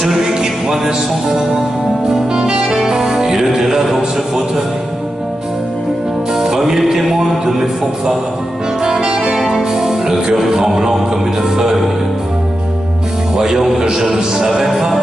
celui qui prenait son tour. Il était là dans ce fauteuil, premier témoin de mes fanfares, le cœur tremblant comme une feuille, croyant que je ne savais pas.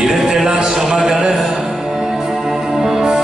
Il était là sur ma galère,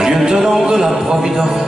lieutenant de la Providence,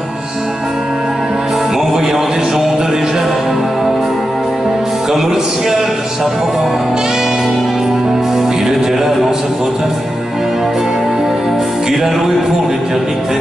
m'envoyant des ondes légères, comme le ciel de sa Provence. Dans ce fauteuil, qu'il a loué pour l'éternité,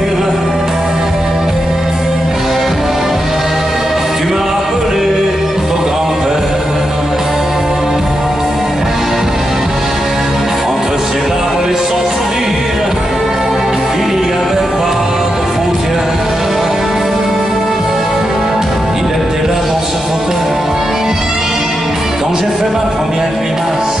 fait ma première grimace.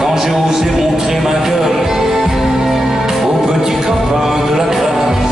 Quand j'ai osé montrer ma gueule aux petits copains de la classe,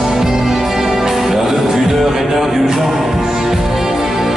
plein de pudeur et d'indulgence,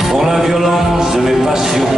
pour la violence de mes passions,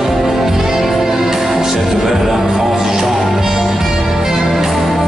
pour cette belle intransigeance,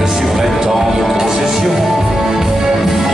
je suis vrai tant de concessions.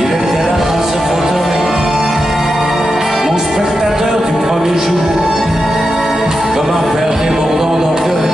Il était là dans ce fauteuil, mon spectateur du premier jour, comme un père débordant d'orgueil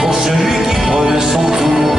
pour celui qui prenait son tour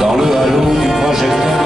dans le halo du projecteur.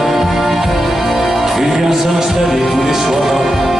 Il vient s'installer tous les soirs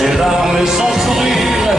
ses larmes et son sourire,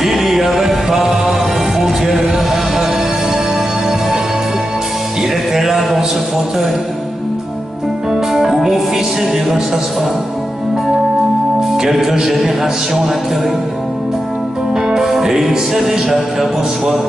il n'y avait pas de frontières. Il était là dans ce fauteuil où mon fils aîné va s'asseoir. Quelques générations l'accueillent et il sait déjà qu'à beau soir,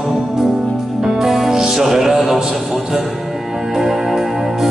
je serai là dans ce fauteuil,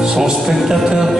son spectateur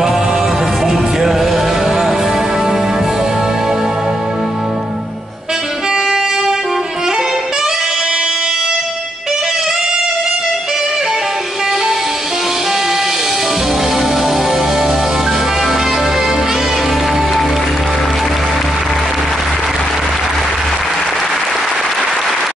goodbye.